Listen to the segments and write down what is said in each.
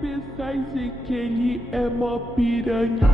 Size que ele é mó piranha.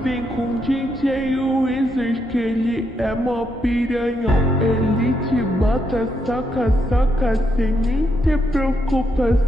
Vem com DJ Wizard que ele é mó piranhão Ele te bota, saca, saca sem nem ter preocupação.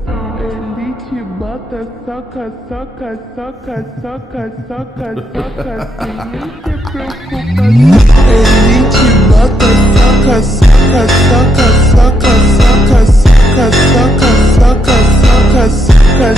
Ele te bota, saca, saca, saca, saca, saca, saca sem nem ter preocupação. Ele te saca, saca, saca, saca,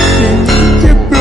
you.